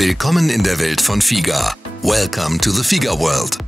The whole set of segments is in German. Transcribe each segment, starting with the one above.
Willkommen in der Welt von Figa. Welcome to the Figa World.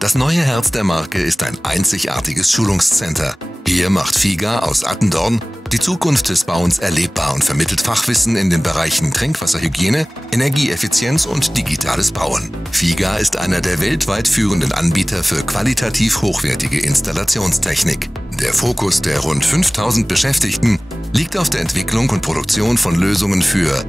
Das neue Herz der Marke ist ein einzigartiges Schulungscenter. Hier macht Figa aus Attendorn die Zukunft des Bauens erlebbar und vermittelt Fachwissen in den Bereichen Trinkwasserhygiene, Energieeffizienz und digitales Bauen. Figa ist einer der weltweit führenden Anbieter für qualitativ hochwertige Installationstechnik. Der Fokus der rund 5000 Beschäftigten liegt auf der Entwicklung und Produktion von Lösungen für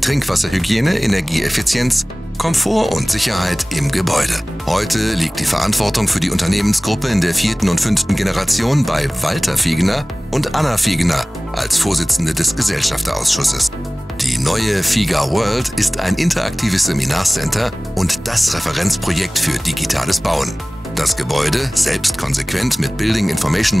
Trinkwasserhygiene, Energieeffizienz, Komfort und Sicherheit im Gebäude. Heute liegt die Verantwortung für die Unternehmensgruppe in der vierten und fünften Generation bei Walter Fiegener und Anna Fiegener als Vorsitzende des Gesellschafterausschusses. Die neue FIGA World ist ein interaktives Seminarcenter und das Referenzprojekt für digitales Bauen. Das Gebäude, selbst konsequent mit Building Information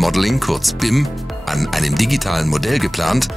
Modeling kurz BIM, an einem digitalen Modell geplant,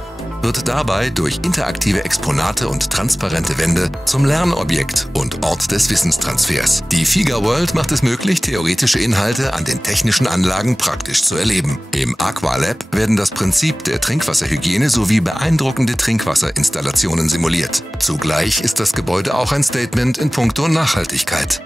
wird dabei durch interaktive Exponate und transparente Wände zum Lernobjekt und Ort des Wissenstransfers. Die FIGA World macht es möglich, theoretische Inhalte an den technischen Anlagen praktisch zu erleben. Im Aqualab werden das Prinzip der Trinkwasserhygiene sowie beeindruckende Trinkwasserinstallationen simuliert. Zugleich ist das Gebäude auch ein Statement in puncto Nachhaltigkeit.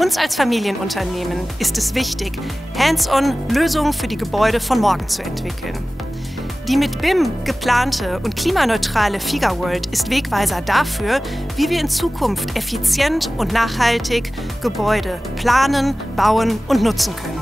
Uns als Familienunternehmen ist es wichtig, hands-on Lösungen für die Gebäude von morgen zu entwickeln. Die mit BIM geplante und klimaneutrale Figa World ist Wegweiser dafür, wie wir in Zukunft effizient und nachhaltig Gebäude planen, bauen und nutzen können.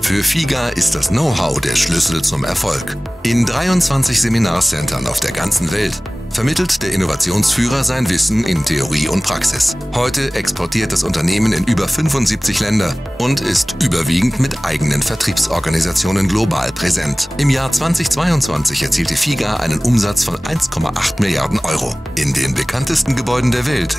Für FIGA ist das Know-how der Schlüssel zum Erfolg. In 23 Seminarcentern auf der ganzen Welt vermittelt der Innovationsführer sein Wissen in Theorie und Praxis. Heute exportiert das Unternehmen in über 75 Länder und ist überwiegend mit eigenen Vertriebsorganisationen global präsent. Im Jahr 2022 erzielte FIGA einen Umsatz von 1,8 Milliarden Euro. In den bekanntesten Gebäuden der Welt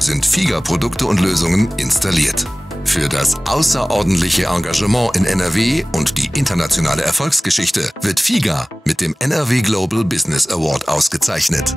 sind FIGA-Produkte und Lösungen installiert. Für das außerordentliche Engagement in NRW und die internationale Erfolgsgeschichte wird FIGA mit dem NRW Global Business Award ausgezeichnet.